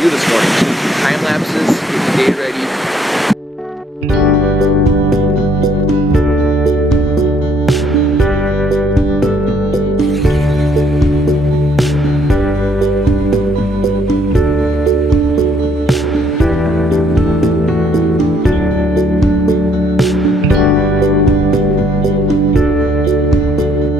you this morning. Time lapses, get the day ready.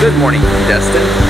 Good morning, Destin.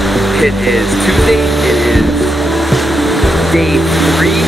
It is Tuesday. It is day three.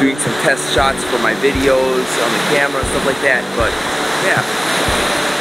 Doing some test shots for my videos on the camera and stuff like that. But yeah,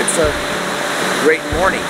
it's a great morning.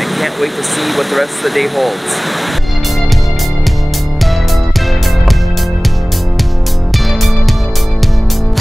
I can't wait to see what the rest of the day holds.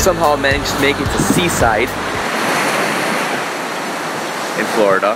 Somehow managed to make it to Seaside in Florida.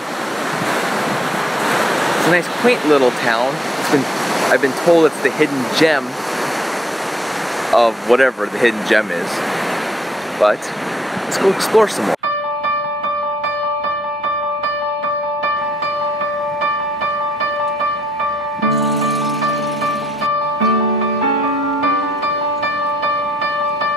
It's a nice quaint little town. It's been I've been told it's the hidden gem of whatever the hidden gem is. But let's go explore some more.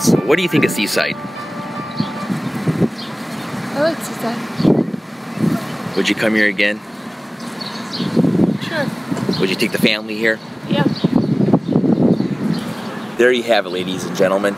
So what do you think of Seaside? I like Seaside. Would you come here again? Sure. Would you take the family here? Yeah. There you have it, ladies and gentlemen.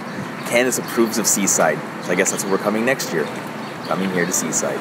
Candace approves of Seaside. So I guess that's where we're coming next year. Coming here to Seaside.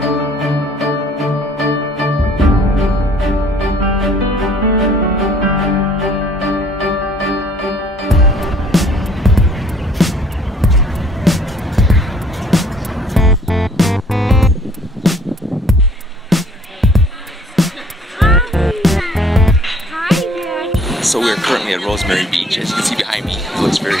Currently at Rosemary Beach. As you can see behind me, it looks very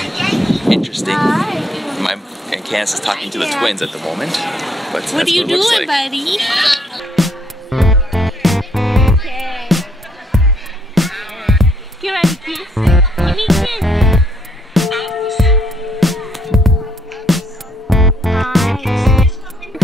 interesting. My and Candace is talking to the twins at the moment. But What are you it looks doing, like. buddy? Get ready, kiss.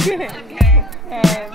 Give me a.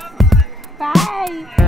Bye.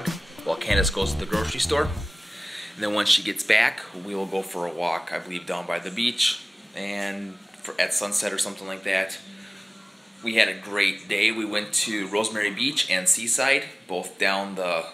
Vlog while Candace goes to the grocery store. And then once she gets back, we will go for a walk, I believe, down by the beach and for, at sunset or something like that. We had a great day. We went to Rosemary Beach and Seaside, both down the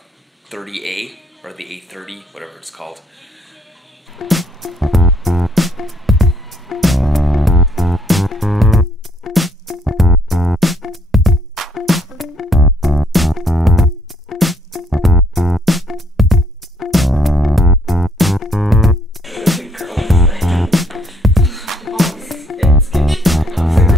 30A or the 830, whatever it's called.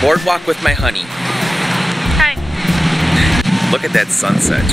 Boardwalk with my honey. Hi. Look at that sunset.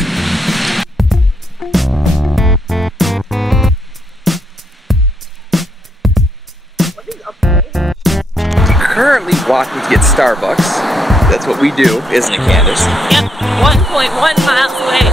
Currently walking to get Starbucks. That's what we do, isn't it, Candace? Yep. 1.1 miles away.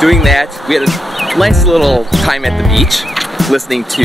Doing that, we had a nice little time at the beach, listening to